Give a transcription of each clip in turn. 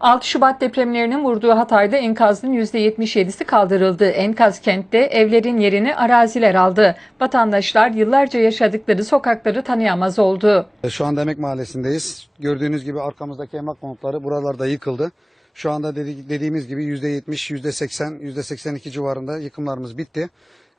6 Şubat depremlerinin vurduğu Hatay'da enkazın %77'si kaldırıldı. Enkaz kentte evlerin yerini araziler aldı. Vatandaşlar yıllarca yaşadıkları sokakları tanıyamaz oldu. Şu anda Emek Mahallesi'ndeyiz. Gördüğünüz gibi arkamızdaki emek konutları buralarda yıkıldı. Şu anda dedi- dediğimiz gibi %70, %80, %82 civarında yıkımlarımız bitti.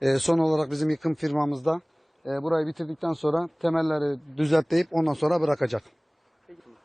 Ee, son olarak bizim yıkım firmamızda e, burayı bitirdikten sonra temelleri düzeltleyip ondan sonra bırakacak.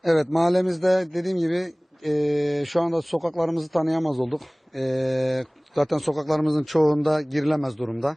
Evet mahallemizde dediğim gibi e, şu anda sokaklarımızı tanıyamaz olduk. E, zaten sokaklarımızın çoğunda girilemez durumda.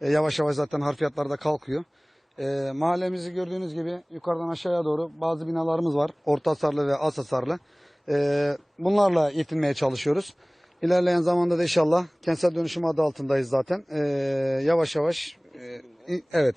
E, yavaş yavaş zaten harfiyatlar da kalkıyor. E, mahallemizi gördüğünüz gibi yukarıdan aşağıya doğru bazı binalarımız var. Orta hasarlı ve az hasarlı. E, bunlarla yetinmeye çalışıyoruz. İlerleyen zamanda da inşallah kentsel dönüşüm adı altındayız zaten. E, yavaş yavaş e, evet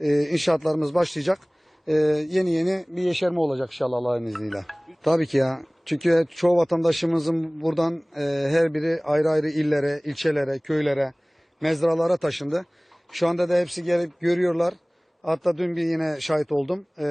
e, inşaatlarımız başlayacak. E, yeni yeni bir yeşerme olacak inşallah Allah'ın izniyle. Tabii ki ya. Çünkü çoğu vatandaşımızın buradan e, her biri ayrı ayrı illere, ilçelere, köylere, mezralara taşındı. Şu anda da hepsi gelip görüyorlar. Hatta dün bir yine şahit oldum. E,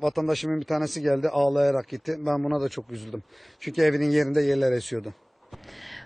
vatandaşımın bir tanesi geldi ağlayarak gitti. Ben buna da çok üzüldüm. Çünkü evinin yerinde yerler esiyordu.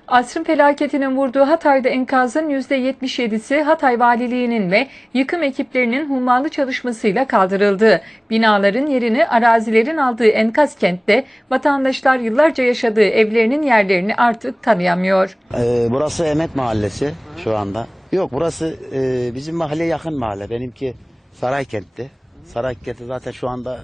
Asrın felaketinin vurduğu Hatay'da enkazın %77'si Hatay Valiliği'nin ve yıkım ekiplerinin hummalı çalışmasıyla kaldırıldı. Binaların yerini arazilerin aldığı enkaz kentte vatandaşlar yıllarca yaşadığı evlerinin yerlerini artık tanıyamıyor. Ee, burası Emet Mahallesi şu anda. Yok burası e, bizim mahalleye yakın mahalle. Benimki Saraykent'ti. Saraykent'te zaten şu anda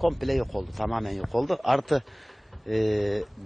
komple yok oldu. Tamamen yok oldu. Artı e,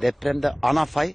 depremde ana fay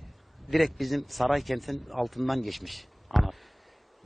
direkt bizim Saraykent'in altından geçmiş. Ana.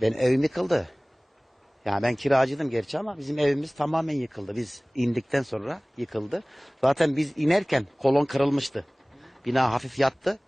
Ben evim yıkıldı. Yani ben kiracıydım gerçi ama bizim evimiz tamamen yıkıldı. Biz indikten sonra yıkıldı. Zaten biz inerken kolon kırılmıştı. Bina hafif yattı.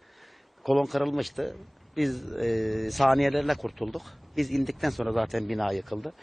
Kolon kırılmıştı. Biz e, saniyelerle kurtulduk. Biz indikten sonra zaten bina yıkıldı.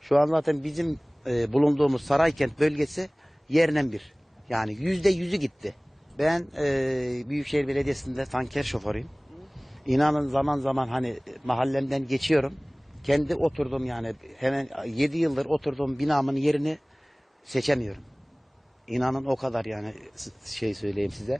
Şu an zaten bizim e, bulunduğumuz Saraykent bölgesi yerden bir. Yani yüzde yüzü gitti. Ben e, Büyükşehir Belediyesi'nde tanker şoförüyüm. İnanın zaman zaman hani mahallemden geçiyorum. Kendi oturduğum yani hemen 7 yıldır oturduğum binamın yerini seçemiyorum. İnanın o kadar yani şey söyleyeyim size.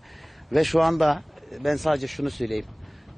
Ve şu anda ben sadece şunu söyleyeyim.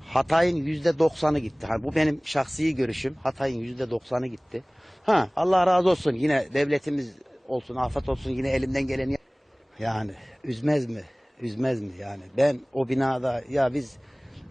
Hatay'ın yüzde doksanı gitti. Ha, bu benim şahsi görüşüm. Hatay'ın yüzde doksanı gitti. Ha, Allah razı olsun yine devletimiz olsun, afet olsun yine elinden geleni yani üzmez mi? Üzmez mi yani? Ben o binada ya biz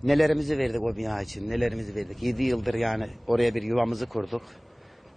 nelerimizi verdik o bina için, nelerimizi verdik. 7 yıldır yani oraya bir yuvamızı kurduk.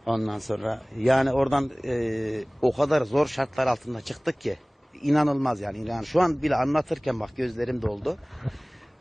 Ondan sonra yani oradan e, o kadar zor şartlar altında çıktık ki inanılmaz yani. yani şu an bile anlatırken bak gözlerim doldu.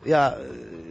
Ya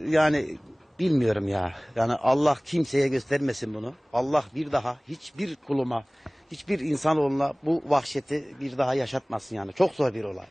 yani bilmiyorum ya. Yani Allah kimseye göstermesin bunu. Allah bir daha hiçbir kuluma, hiçbir insanoğluna bu vahşeti bir daha yaşatmasın yani. Çok zor bir olay.